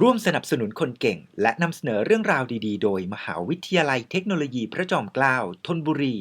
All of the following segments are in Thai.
ร่วมสนับสนุนคนเก่ง และนำเสนอเรื่องราวดี ๆ โดย มหาวิทยาลัยเทคโนโลยีพระจอมเกล้าธนบุรี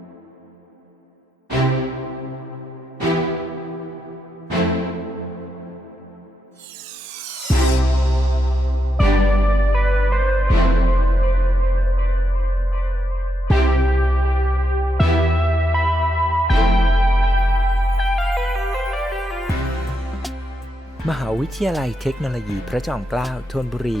มหาวิทยาลัยเทคโนโลยีพระจอมเกล้าธนบุรี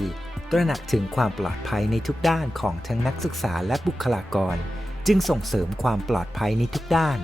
ตระหนักถึงความปลอดภัยในทุกด้านของทั้งนักศึกษาและบุคลากร จึงส่งเสริมความปลอดภัยในทุกด้าน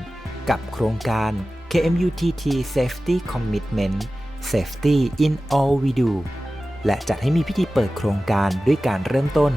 กับโครงการ KMUTT Safety Commitment Safety in All We Do และจัดให้มีพิธีเปิดโครงการด้วยการเริ่มต้น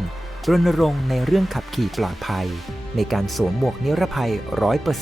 รณรงค์ในเรื่องขับขี่ปลอดภัย ในการสวมหมวกนิรภัย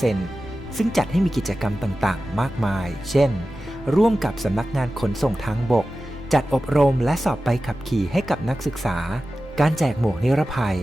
100%ซึ่งจัดให้มีกิจกรรมต่างๆ มากมาย เช่น ร่วมกับสำนักงานขนส่งทางบก จัดอบรมและสอบไปขับขี่ให้กับนักศึกษา การแจกหมวกนิรภัย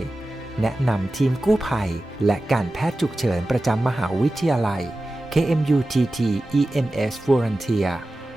แนะนำทีมกู้ภัย และการแพทย์ฉุกเฉินประจำมหาวิทยาลัย KMUTT EMS Volunteer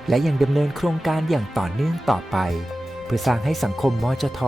และยังดำเนินโครงการอย่างต่อเนื่องต่อไป เพื่อสร้างให้สังคมมจท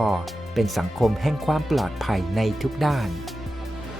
เป็นสังคมแห่งความปลอดภัยในทุกด้าน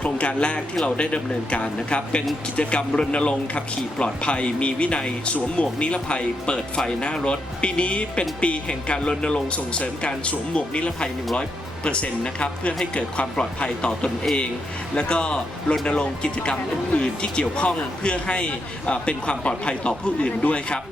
ครงการแรกที่เราได้ดำเนินการนะครับ เป็นกิจกรรมรณรงค์ขับขี่ปลอดภัย มีวินัย สวมหมวกนิรภัย เปิดไฟหน้ารถ ปีนี้เป็นปีแห่งการรณรงค์ส่งเสริมการสวมหมวกนิรภัย 100เปอร์เซ็นต์นะครับเพื่อให้เกิดความปลอดภัยต่อตนเอง แล้วก็รณรงค์กิจกรรมอื่น ๆ ที่เกี่ยวข้องเพื่อให้เอ่อเป็นความปลอดภัยต่อผู้อื่นด้วยครับ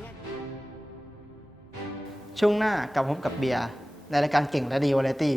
ช่วงหน้ากลับพบกับเบียร์ในรายการเก่งและดีวาไรตี้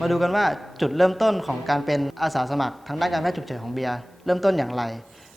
มาดูกันว่าจุดเริ่มต้นของการเป็นอาสาสมัครทางด้านการแพทย์ฉุกเฉินของเบียร์เริ่มต้นอย่างไร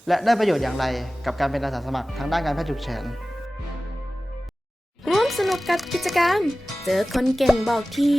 และได้ประโยชน์อย่างไรกับการเป็นอาสาสมัครทางด้านการแพทย์ฉุกเฉินร่วมสนุกกับกิจกรรม เจอคนเก่งบอกที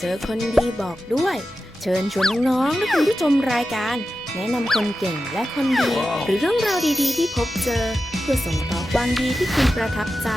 เจอคนดีบอกด้วย เชิญชวนน้องๆและคุณผู้ชมรายการ แนะนำคนเก่งและคนดี หรือเรื่องราวดีๆ ที่พบเจอ เพื่อส่งต่อความดีที่คุณประทับใจ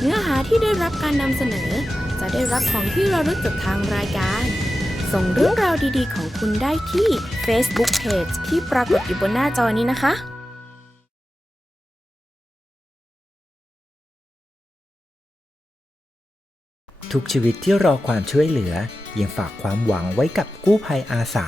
เนื้อหาที่ได้รับการนำเสนอ จะได้รับของที่เราลึกจากทางรายการ ส่งเรื่องราวดีๆ ของคุณได้ที่ Facebook Page ที่ปรากฏอยู่บนหน้าจอนี้นะคะทุกชีวิตที่รอความช่วยเหลือ ยังฝากความหวังไว้กับกู้ภัยอาสา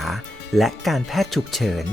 และการแพทย์ฉุกเฉิน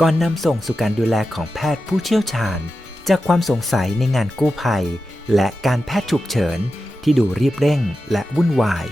ก่อนนำส่งสู่การดูแลของแพทย์ผู้เชี่ยวชาญ จากความสงสัยในงานกู้ภัย และการแพทย์ฉุกเฉิน ที่ดูรีบเร่งและวุ่นวาย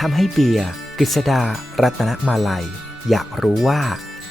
ทำให้เบียร์กฤษดา รัตนมาลัย อยากรู้ว่า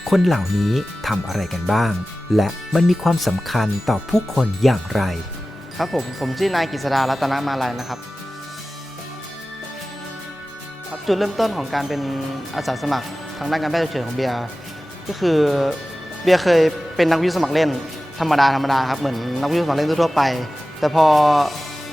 คนเหล่านี้ทำอะไรกันบ้าง และมันมีความสำคัญต่อผู้คนอย่างไร ครับผม ผมชื่อนายกฤษดา รัตนมาลัยนะครับครับจุดเริ่มต้นของการเป็นอาสาสมัครทางด้านการแพทย์ฉุกเฉินของเบียร์ก็คือเบียร์เคยเป็นนักวิทยุสมัครเล่นธรรมดาธรรมดาครับเหมือนนักวิทยุสมัครเล่นทั่วไป แต่พอ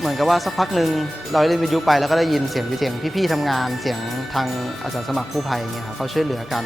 เหมือนกับว่าสักพักหนึ่งเราเล่นวิทยุไปแล้วก็ได้ยินเสียงเสียงพี่ๆทำงาน เสียงทางอาสาสมัครกู้ภัยเงี้ยครับเขาช่วยเหลือกัน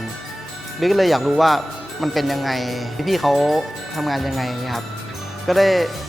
บียร์ก็เลยอยากรู้ว่ามันเป็นยังไงพี่ๆเขาทำงานยังไงเงี้ยครับก็ได้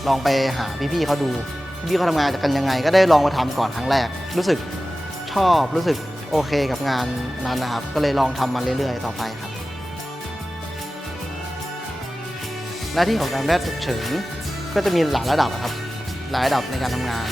ลองไปหาพี่ๆเขาดูพี่ๆเขาทำงานกันยังไง ก็ได้ลองมาทำก่อนครั้งแรก รู้สึกชอบรู้สึกโอเคกับงานนั้นนะครับ ก็เลยลองทำมาเรื่อย ๆ ต่อไปครับ หน้าที่ของการแพทย์ฉุกเฉินก็จะมีหลายระดับครับ หลายระดับในการทำงาน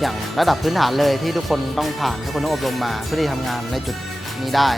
อย่างระดับพื้นฐานเลยที่ทุกคนต้องผ่านทุกคนต้องอบรมมาเพื่อที่ทำงานในจุดนี้ได้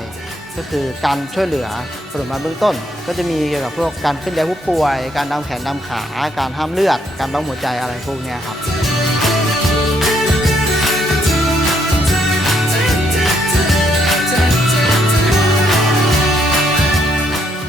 ก็คือการช่วยเหลือปฐมพยาบาลเบื้องต้น ก็จะมีเกี่ยวกับพวกการเคลื่อนย้ายผู้ป่วย การดามแขนดามขา การห้ามเลือด การปั๊มหัวใจอะไรพวกนี้ครับ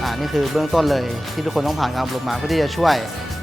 อ่านี่คือเบื้องต้นเลยที่ทุกคนต้องผ่านการอบรมมาเพื่อที่จะช่วย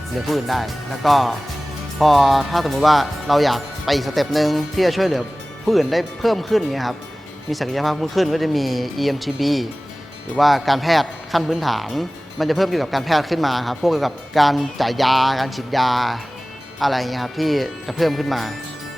เหลือผู้อื่นได้ แล้วก็ พอถ้าสมมุติว่าเราอยากไปอีกสเต็ปหนึ่งที่จะช่วยเหลือผู้อื่นได้เพิ่มขึ้นเนี่ยครับมีศักยภาพเพิ่มขึ้นก็จะมี EMTB หรือว่าการแพทย์ขั้นพื้นฐาน มันจะเพิ่มเกี่ยวกับการแพทย์ขึ้นมาครับพวกเกี่ยวกับการจ่ายยา การฉีดยาอะไรเงี้ยครับที่จะเพิ่มขึ้นมา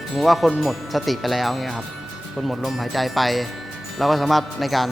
สมมติว่าคนหมดสติไปแล้วเนี่ยครับคนหมดลมหายใจไป เราก็สามารถในการ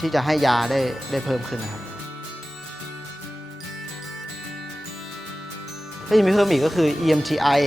ที่จะให้ยาได้ได้เพิ่มขึ้นนะครับ ก็ยังมีเพิ่มอีกก็คือ EMTI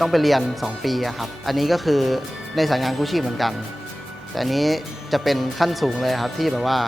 ต้องไปเรียน 2 ปีครับ อันนี้ก็คือในสายงานกู้ชีพเหมือนกัน แต่อันนี้จะเป็นขั้นสูงเลยครับที่แบบว่า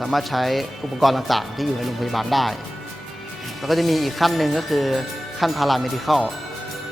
สามารถใช้อุปกรณ์ต่างๆ ที่อยู่ในโรงพยาบาลได้ แล้วก็จะมีอีกขั้นหนึ่งก็คือขั้นพาราเมดิคอล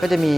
ก็จะมี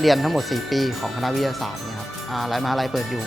เรียนทั้งหมด 4 ปีของคณะวิทยาศาสตร์นี่ยครับหลายมหาลัยเปิดอยู่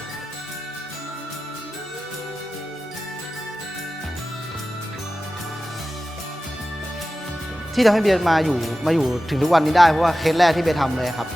ที่ทำให้เบียร์มาอยู่มาอยู่ถึงทุกวันนี้ได้เพราะว่าเคสแรกที่เบียร์ทำเลยครับ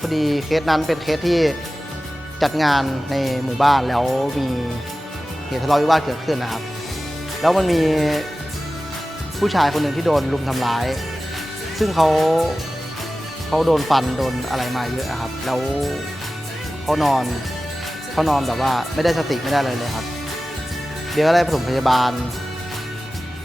พอดีเคสนั้นเป็นเคสที่จัดงานในหมู่บ้านแล้วมีเหตุทะเลาะวิวาทเกิดขึ้นนะครับ แล้วมันมีผู้ชายคนหนึ่งที่โดนลุมทำร้าย ซึ่งเขาเขาโดนฟันโดนอะไรมาเยอะครับ แล้วเขานอนเขานอนแบบว่าไม่ได้สติไม่ได้เลยเลยครับ เดี๋ยวก็ได้ปฐมพยาบาล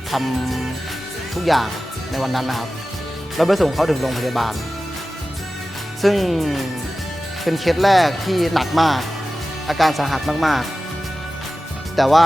ทำทุกอย่าง ในวันนั้นนะครับ แล้วไปส่งเขาถึงโรงพยาบาล ซึ่งเป็นเคสแรกที่หนักมาก อาการสาหัสมากๆ แต่ว่า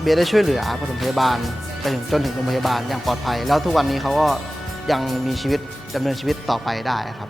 เบียได้ช่วยเหลือปฐมพยาบาลไปถึงจนถึงโรงพยาบาลอย่างปลอดภัย แล้วทุกวันนี้เขาก็ยังมีชีวิตดำเนินชีวิตต่อไปได้ครับ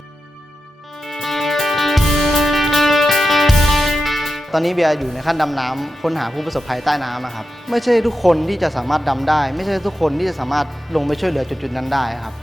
ตอนนี้เบียร์อยู่ในขั้นดำน้ำค้นหาผู้ประสบภัยใต้น้ำอะครับไม่ใช่ทุกคนที่จะสามารถดำได้ ไม่ใช่ทุกคนที่จะสามารถลงไปช่วยเหลือจุดๆนั้นได้ครับ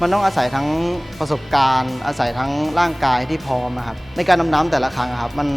มันต้องอาศัยทั้งประสบการณ์ อาศัยทั้งร่างกายที่พร้อมนะครับในการดำน้ำแต่ละครั้งอะครับมัน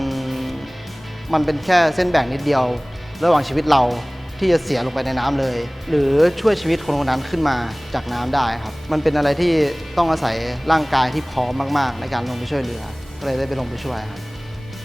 มันเป็นแค่เส้นแบ่งนิดเดียว ระหว่างชีวิตเราที่จะเสียลงไปในน้ำเลย หรือช่วยชีวิตคนคนนั้นขึ้นมาจากน้ำได้ครับ มันเป็นอะไรที่ต้องอาศัยร่างกายที่พร้อมมาก ๆ ในการลงไปช่วยเหลือก็เลยได้ไปลงไปช่วยครับ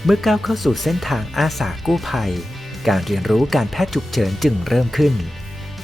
เมื่อก้าวเข้าสู่เส้นทางอาสากู้ภัย การเรียนรู้การแพทย์ฉุกเฉินจึงเริ่มขึ้น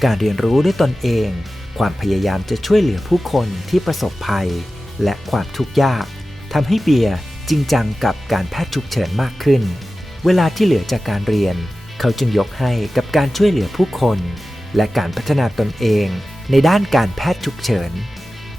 การเรียนรู้ด้วยตนเอง ความพยายามจะช่วยเหลือผู้คนที่ประสบภัย และความทุกข์ยากทำให้เบียร์จริงจังกับการแพทย์ฉุกเฉินมากขึ้น เวลาที่เหลือจากการเรียน เขาจึงยกให้กับการช่วยเหลือผู้คน และการพัฒนาตนเอง ในด้านการแพทย์ฉุกเฉิน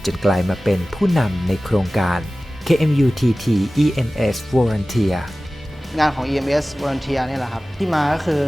จนกลายมาเป็นผู้นำในโครงการ KMUTT EMS Volunteer งานของ EMS Volunteer เนี่ยแหละครับ ที่มาก็คือ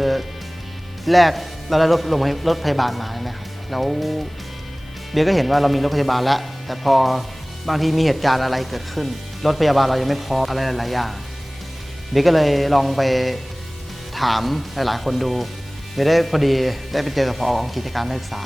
แรกเราได้รถโรงพยรถพยาบาลมาใช่ไหมครับแล้วเบียก็เห็นว่าเรามีรถพยาบาลแล้ว แต่พอบางทีมีเหตุการณ์อะไรเกิดขึ้น รถพยาบาลเรายังไม่พร้อมอะไรหลายๆอย่างเบียก็เลยลองไปถามหลายๆคนดูเบียได้พอดีได้ไปเจอกับพอของกิจการนักศึกษา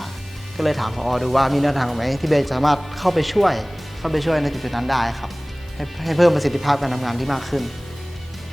ก็เลยถามพอดูว่ามีแนวทางไหมที่เบียสามารถเข้าไปช่วย เข้าไปช่วยในจุดๆนั้นได้ครับให้ให้เพิ่มประสิทธิภาพการทำงานที่มากขึ้น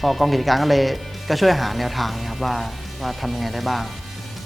พอกองกิจการก็เลยก็ช่วยหาแนวทางนะครับว่าว่าทำยังไงได้บ้าง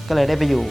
ก็เลยได้ไปอยู่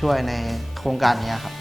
ช่วยในโครงการนี้ครับ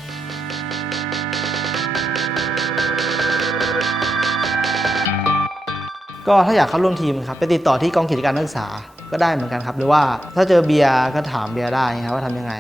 ก็ถ้าอยากเข้าร่วมทีมครับไปติดต่อที่กองกิจการนักศึกษาก็ได้เหมือนกันครับ หรือว่าถ้าเจอเบียร์ก็ถามเบียร์ได้นะครับว่าทำยังไง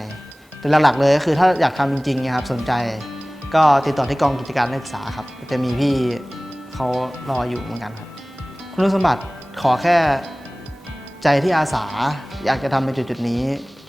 แต่หลักๆเลยก็คือถ้าอยากทำจริงๆนะครับสนใจ ก็ติดต่อที่กองกิจการนักศึกษาครับจะมีพี่เขารออยู่เหมือนกันครับ คุณสมบัติ ขอแค่ใจที่อาสาอยากจะทำในจุดๆนี้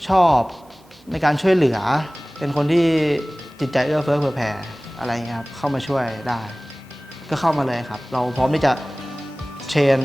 ชอบในการช่วยเหลือ เป็นคนที่จิตใจเอื้อเฟื้อเผื่อแผ่อะไรเงี้ยครับเข้ามาช่วยได้ ก็เข้ามาเลยครับ เราพร้อมที่จะเทรน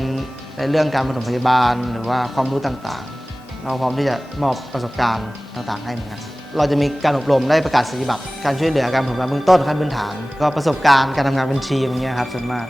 ในเรื่องการปฐมพยาบาล หรือว่าความรู้ต่างๆ เราพร้อมที่จะมอบประสบการณ์ต่างๆ ให้เหมือนกันเราจะมีการอบรมได้ประกาศนียบัตรการช่วยเหลือการปฐมพยาบาลเบื้องต้นขั้นพื้นฐาน ก็ประสบการณ์การทำงานเป็นทีมอย่างเงี้ยครับส่วนมาก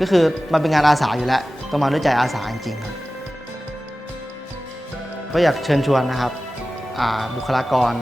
ก็คือมันเป็นงานอาสาอยู่แล้ว ต้องมาด้วยใจอาสาจริงๆครับก็อยากเชิญชวนนะครับบุคลากร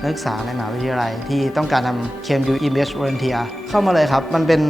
นักศึกษาในมหาวิทยาลัยที่ต้องการทำ KMU Image Volunteer เข้ามาเลยครับ มันเป็น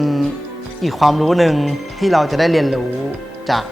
อีกความรู้หนึ่งที่เราจะได้เรียนรู้จาก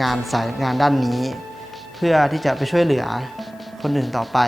งานสายงานด้านนี้ เพื่อที่จะไปช่วยเหลือคนอื่นต่อไป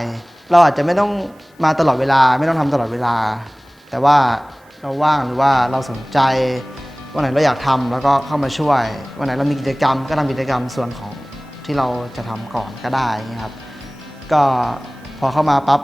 เราอาจจะไม่ต้องมาตลอดเวลา ไม่ต้องทำตลอดเวลา แต่ว่าเราว่างหรือว่าเราสนใจ วันไหนเราอยากทำแล้วก็เข้ามาช่วย วันไหนเรามีกิจกรรม ก็ทำกิจกรรมส่วนของที่เราจะทำก่อนก็ได้อย่างเงี้ยครับ ก็พอเข้ามาปั๊บ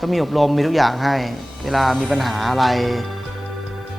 ก็มีอบรมมีทุกอย่างให้ เวลามีปัญหาอะไร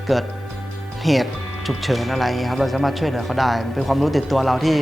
เกิดเหตุฉุกเฉินอะไรครับเราสามารถช่วยเหลือเขาได้มันเป็นความรู้ติดตัวเราที่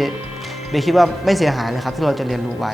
เบคิดว่าไม่เสียหายเลยครับ ที่เราจะเรียนรู้ไว้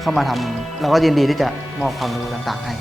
เข้ามาทำเราก็ยินดีที่จะมอบความรู้ต่าง ๆ ให้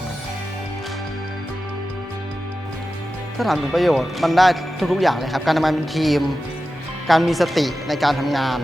ถ้าถามถึงประโยชน์มันได้ทุกๆอย่างเลยครับ การทำงานเป็นทีม การมีสติในการทำงาน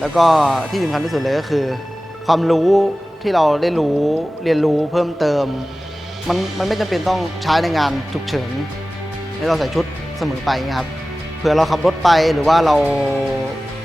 แล้วก็ที่สำคัญที่สุดเลยก็คือ ความรู้ที่เราได้รู้เรียนรู้เพิ่มเติม มันมันไม่จำเป็นต้องใช้ในงานฉุกเฉินให้เราใส่ชุดเสมอไปครับเผื่อเราขับรถไปหรือว่าเรา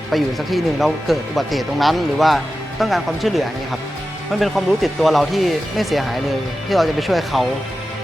ไปอยู่สักที่หนึ่งเราเกิดอุบัติเหตุตรงนั้น หรือว่าต้องการความช่วยเหลืออย่างเงี้ยครับมันเป็นความรู้ติดตัวเราที่ไม่เสียหายเลย ที่เราจะไปช่วยเขา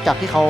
จากที่เขา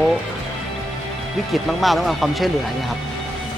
วิกฤตมากๆต้องการความช่วยเหลืออย่างเงี้ยครับ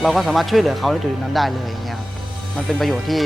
เราก็สามารถช่วยเหลือเขาในจุดนั้นได้เลยอย่างเงี้ยครับมันเป็นประโยชน์ที่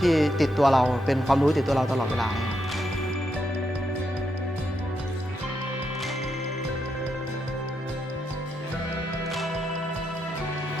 ที่ติดตัวเราเป็นความรู้ติดตัวเราตลอดเวลาครับ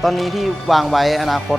ตอนนี้ที่วางไว้อนาคต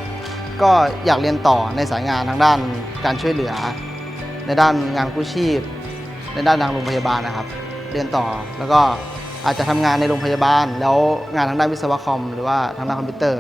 ก็อยากเรียนต่อในสายงานทางด้านการช่วยเหลือ ในด้านงานกู้ชีพ ในด้านทางโรงพยาบาลนะครับ เรียนต่อแล้วก็ อาจจะทำงานในโรงพยาบาล แล้วงานทางด้านวิศวะคอม หรือว่าทางด้านคอมพิวเตอร์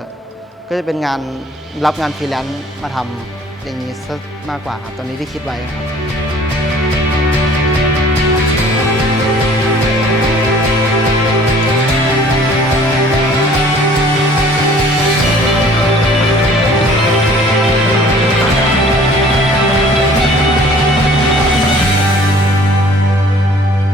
ก็จะเป็นงานรับงานฟรีแลนซ์มาทำอย่างนี้ซะมากกว่าครับตอนนี้ที่คิดไว้ครับ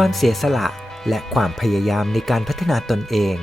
ความเสียสละและความพยายามในการพัฒนาตนเอง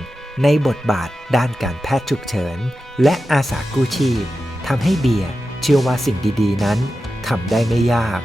ในบทบาทด้านการแพทย์ฉุกเฉิน และอาสากู้ชีพทำให้เบียร์เชื่อว่าสิ่งดีๆ นั้นทำได้ไม่ยาก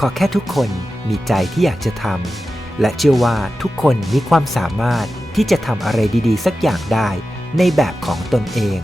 ขอแค่ทุกคนมีใจที่อยากจะทำและเชื่อว่าทุกคนมีความสามารถที่จะทำอะไรดีๆ สักอย่างได้ในแบบของตนเอง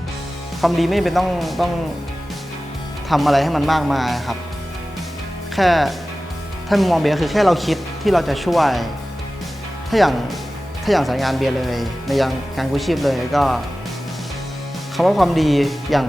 ความดีไม่เป็นต้องต้องทำอะไรให้มันมากมายครับ แค่ถ้ามองเบียร์คือแค่เราคิด ที่เราจะช่วย ถ้าอย่างถ้าอย่างสายงานเบียร์เลย ในอย่างการกู้ชีพเลยก็คำว่าความดีอย่าง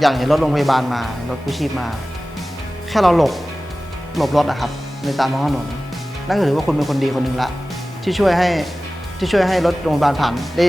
อย่างเห็นรถโรงพยาบาลมารถกู้ชีพมา แค่เราหลบหลบรถอะครับ ในตามท้องถนนนั่นก็ถือว่าคุณเป็นคนดีคนหนึ่งละที่ช่วยให้ที่ช่วยให้รถโรงพยาบาลผ่านได้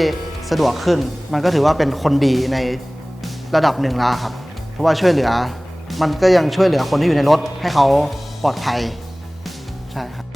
สะดวกขึ้น มันก็ถือว่าเป็นคนดีในระดับหนึ่งล้วครับ เพราะว่าช่วยเหลือ มันก็ยังช่วยเหลือคนที่อยู่ในรถให้เขาปลอดภัย ใช่ครับ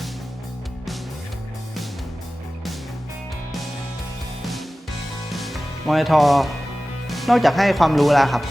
มอนิทอนอกจากให้ความรู้แล้วครับ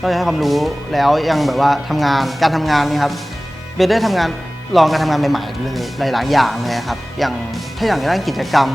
นอกจากให้ความรู้แล้วยังแบบว่าทำงานการทำงานนี่ครับเบนได้ทำงานลองการทำงานใหม่ๆเลยหลาย ๆ อย่างเลยครับ อย่างถ้าอย่างในด้านกิจกรรม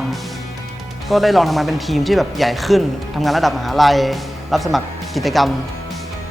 ก็ได้ลองทำงานเป็นทีมที่แบบใหญ่ขึ้นทำงานระดับมหาลัย รับสมัครกิจกรรม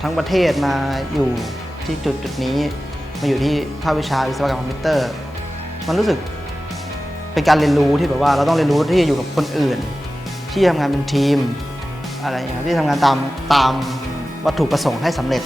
ทั้งประเทศมาอยู่ที่จุดจุดๆนี้ มาอยู่ที่ภาควิชาวิศวกรรมคอมพิวเตอร์ มันรู้สึกเป็นการเรียนรู้ที่แบบว่าเราต้องเรียนรู้ที่จะอยู่กับคนอื่น ที่ทำงานเป็นทีมอะไรอย่างเงี้ยที่ทำงานตามตามวัตถุประสงค์ให้สำเร็จ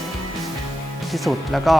ที่สุดแล้วก็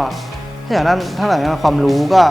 ถ้าอย่างนั้นถ้าอย่างนั้นความรู้ก็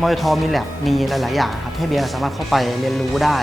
มอทมีแลบมีหลาย ๆ อย่างครับให้เบียร์สามารถเข้าไปเรียนรู้ได้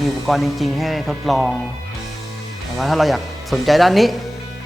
มีอุปกรณ์จริง ๆ ให้ทดลองแต่ว่าถ้าเราอยากสนใจด้านนี้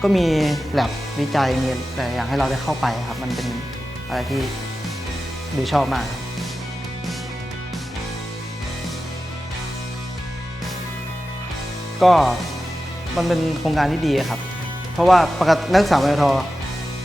ก็มีแลบวิจัยมีหลายอย่างให้เราได้เข้าไปครับ มันเป็นอะไรที่ดูชอบมาก ก็มันเป็นโครงการที่ดีครับ เพราะว่าปกตินักศึกษามท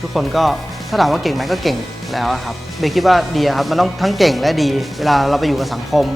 ทุกคนก็ถ้าถามว่าเก่งไหมก็เก่งแล้วครับเบยคิดว่าดีครับมันต้องทั้งเก่งและดี เวลาเราไปอยู่กับสังคม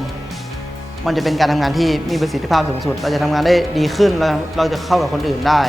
มันจะเป็นการทำงานที่มีประสิทธิภาพสูงสุด เราจะทำงานได้ดีขึ้นเราเราจะเข้ากับคนอื่นได้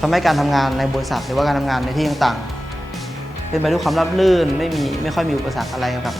ทำให้การทำงานในบริษัท หรือว่าการทำงานในที่ต่างๆ เป็นไปด้วยความราบรื่นไม่มีไม่ค่อยมีอุปสรรคอะไรกับ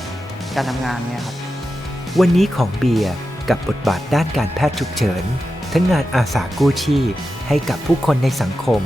การทำงานเนี่ยครับวันนี้ของเบียร์กับบทบาทด้านการแพทย์ฉุกเฉิน ทั้งงานอาสากู้ชีพให้กับผู้คนในสังคม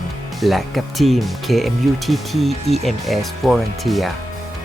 และกับทีม KMUTT EMS Volunteer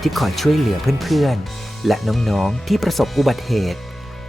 ที่คอยช่วยเหลือเพื่อนๆ และน้องๆ ที่ประสบอุบัติเหตุ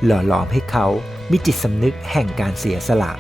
หล่อหลอมให้เขามีจิตสำนึกแห่งการเสียสละ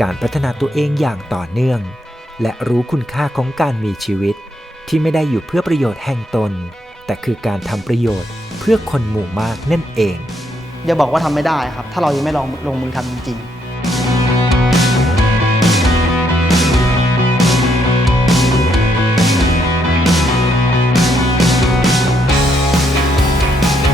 การพัฒนาตัวเองอย่างต่อเนื่อง และรู้คุณค่าของการมีชีวิต ที่ไม่ได้อยู่เพื่อประโยชน์แห่งตน แต่คือการทำประโยชน์เพื่อคนหมู่มากนั่นเอง อย่าบอกว่าทำไม่ได้ครับ ถ้าเรายังไม่ลองลงมือทำจริงๆ